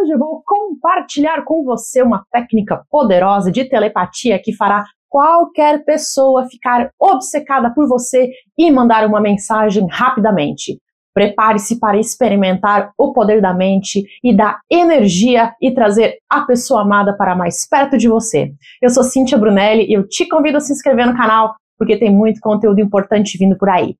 hoje eu vou compartilhar com você uma técnica poderosa de telepatia que fará qualquer pessoa ficar obcecada por você e mandar uma mensagem rapidamente. Prepare-se para experimentar o poder da mente e da energia e trazer a pessoa amada para mais perto de você. Eu sou Cíntia Brunelli e eu te convido a se inscrever no canal porque tem muito conteúdo importante vindo por aí.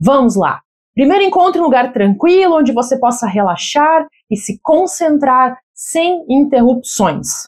Vamos lá! Primeiro encontre um lugar tranquilo onde você possa relaxar e se concentrar sem interrupções.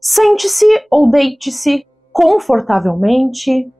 Sente-se ou deite-se confortavelmente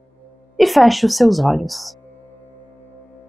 e feche os seus olhos.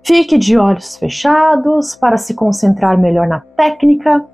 Fique de olhos fechados para se concentrar melhor na técnica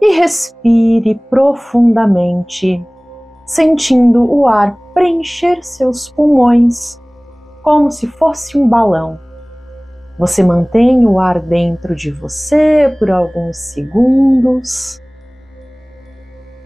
e respire profundamente, sentindo o ar preencher seus pulmões como se fosse um balão. Você mantém o ar dentro de você por alguns segundos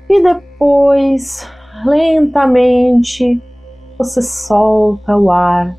e depois, lentamente, você solta o ar,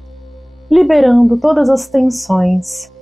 liberando todas as tensões.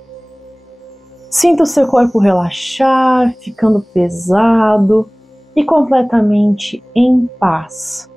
Sinta o seu corpo relaxar, ficando pesado e completamente em paz.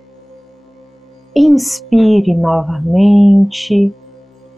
Inspire novamente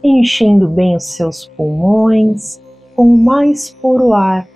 enchendo bem os seus pulmões com o mais puro ar.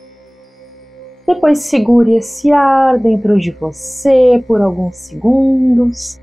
Depois segure esse ar dentro de você por alguns segundos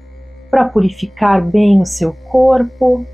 para purificar bem o seu corpo.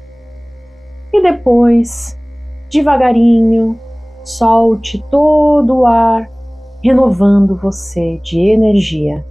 E depois, devagarinho, solte todo o ar, renovando você de energia.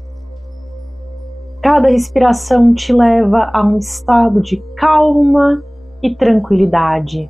Cada respiração te leva a um estado de calma e tranquilidade.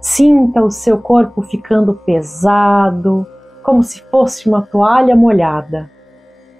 Sinta o seu corpo ficando pesado, como se fosse uma toalha molhada.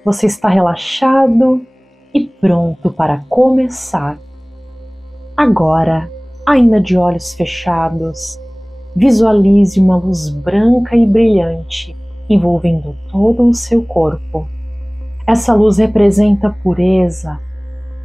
Você está relaxado e pronto para começar. Agora, ainda de olhos fechados, visualize uma luz branca e brilhante envolvendo todo o seu corpo. Essa luz representa pureza,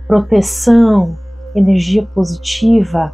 proteção energia positiva,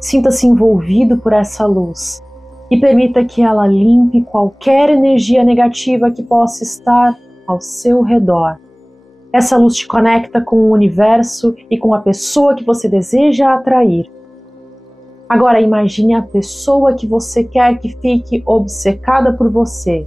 sinta-se envolvido por essa luz e permita que ela limpe qualquer energia negativa que possa estar ao seu redor. Essa luz te conecta com o universo e com a pessoa que você deseja atrair. Agora imagine a pessoa que você quer que fique obcecada por você.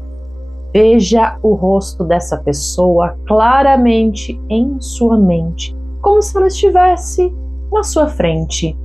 Veja o rosto dessa pessoa claramente em sua mente, como se ela estivesse na sua frente.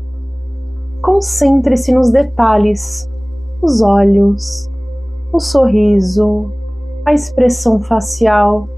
Concentre-se nos detalhes, os olhos, o sorriso, a expressão facial.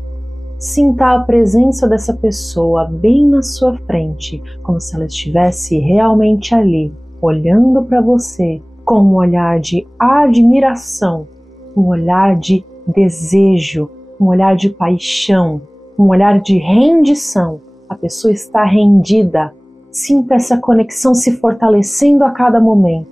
Sinta a presença dessa pessoa bem na sua frente, como se ela estivesse realmente ali, olhando para você com um olhar de admiração, um olhar de desejo, um olhar de paixão, um olhar de rendição. A pessoa está rendida Sinta essa conexão se fortalecendo a cada momento.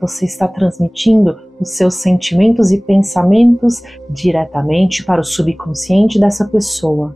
Você está transmitindo os seus sentimentos e pensamentos diretamente para o subconsciente dessa pessoa.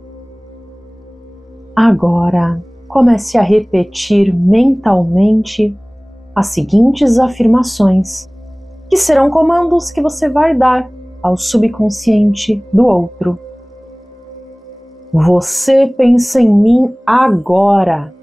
Agora, comece a repetir mentalmente as seguintes afirmações, que serão comandos que você vai dar ao subconsciente do outro. Você pensa em mim agora.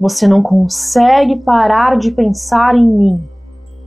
Você não consegue parar de pensar em mim.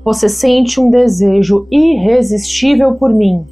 Você sente um desejo irresistível por mim.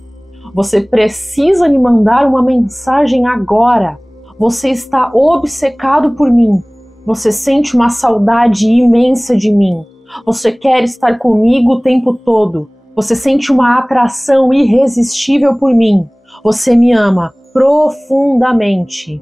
Você precisa me mandar uma mensagem agora. Você está obcecado por mim. Você sente uma saudade imensa de mim. Você quer estar comigo o tempo todo. Você sente uma atração irresistível por mim. Você me ama profundamente.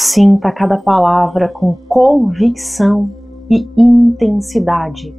Sinta cada palavra com convicção e intensidade.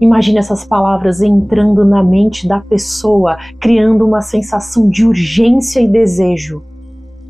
Imagine essas palavras entrando na mente da pessoa, criando uma sensação de urgência e desejo.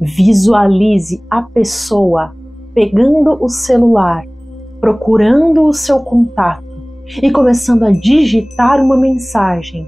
Visualize a pessoa pegando o celular, procurando o seu contato e começando a digitar uma mensagem.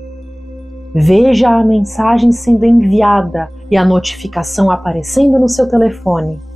Veja a mensagem sendo enviada e a notificação aparecendo no seu telefone.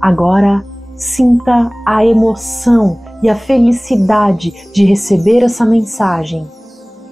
Agora sinta a emoção e a felicidade de receber essa mensagem.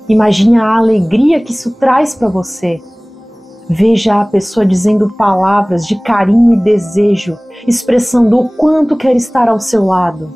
Imagine a alegria que isso traz para você. Veja a pessoa dizendo palavras de carinho e desejo, expressando o quanto quer estar ao seu lado.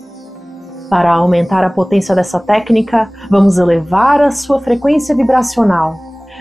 Para aumentar a potência dessa técnica, vamos elevar a sua frequência vibracional.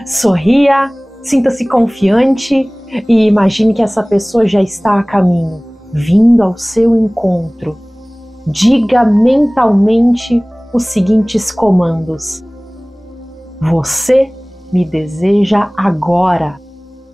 Sorria, sinta-se confiante e imagine que essa pessoa já está a caminho, vindo ao seu encontro. Diga mentalmente os seguintes comandos: Você me deseja agora.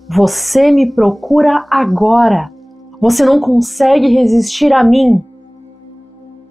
Você me procura agora. Você não consegue resistir a mim.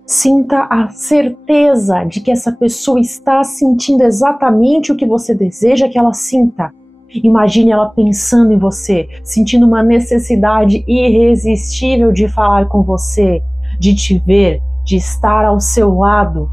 Sinta a certeza de que essa pessoa está sentindo exatamente o que você deseja que ela sinta. Imagine ela pensando em você, sentindo uma necessidade irresistível de falar com você, de te ver, de estar ao seu lado.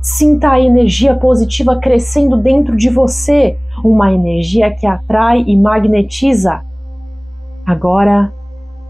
Sinta a energia positiva crescendo dentro de você, uma energia que atrai e magnetiza. Agora,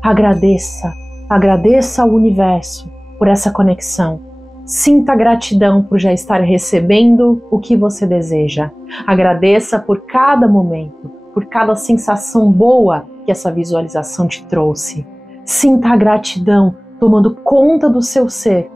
agradeça, agradeça ao universo por essa conexão. Sinta gratidão por já estar recebendo o que você deseja. Agradeça por cada momento, por cada sensação boa que essa visualização te trouxe. Sinta a gratidão tomando conta do seu ser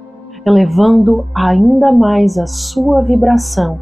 elevando ainda mais a sua vibração.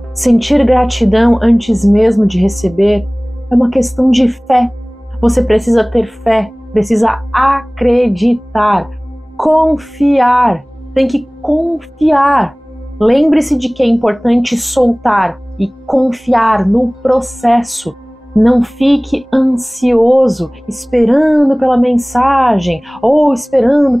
Sentir gratidão antes mesmo de receber é uma questão de fé. Você precisa ter fé, precisa acreditar, confiar. Tem que confiar. Lembre-se de que é importante soltar e confiar no processo. Não fique ansioso esperando pela mensagem ou esperando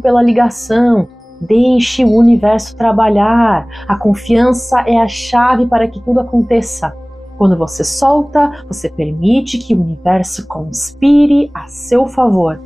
pela ligação. Deixe o universo trabalhar. A confiança é a chave para que tudo aconteça. Quando você solta, você permite que o universo conspire a seu favor.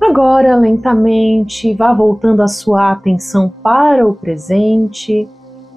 Agora, lentamente, vá voltando a sua atenção para o presente.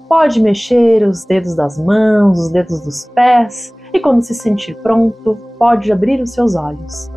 Pode mexer os dedos das mãos, os dedos dos pés, e quando se sentir pronto, pode abrir os seus olhos.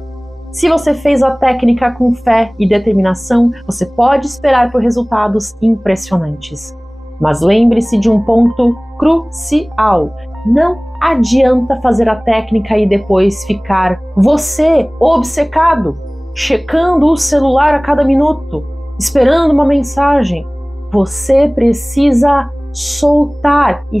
Se você fez a técnica com fé e determinação, você pode esperar por resultados impressionantes. Mas lembre-se de um ponto crucial: não adianta fazer a técnica e depois ficar você obcecado, checando o celular a cada minuto, esperando uma mensagem. Você precisa soltar e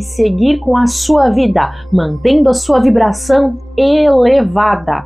seguir com a sua vida, mantendo a sua vibração elevada.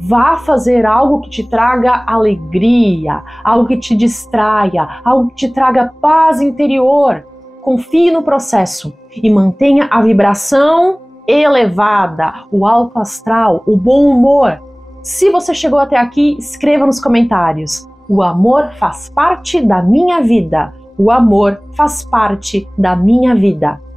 Vá fazer algo que te traga alegria, algo que te distraia, algo que te traga paz interior. Confie no processo e mantenha a vibração elevada, o alto astral, o bom humor. Se você chegou até aqui, escreva nos comentários. O amor faz parte da minha vida. O amor faz parte da minha vida.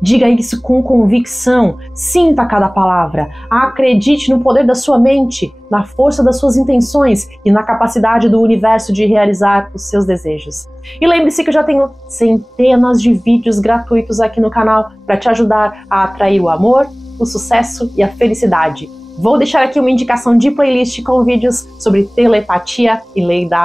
Diga isso com convicção, sinta cada palavra, acredite no poder da sua mente, na força das suas intenções e na capacidade do universo de realizar os seus desejos. E lembre-se que eu já tenho centenas de vídeos gratuitos aqui no canal para te ajudar a atrair o amor, o sucesso e a felicidade. Vou deixar aqui uma indicação de playlist com vídeos sobre telepatia e lei da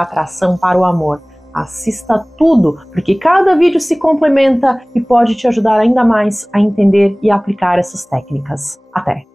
atração para o amor. Assista tudo, porque cada vídeo se complementa e pode te ajudar ainda mais a entender e aplicar essas técnicas. Até!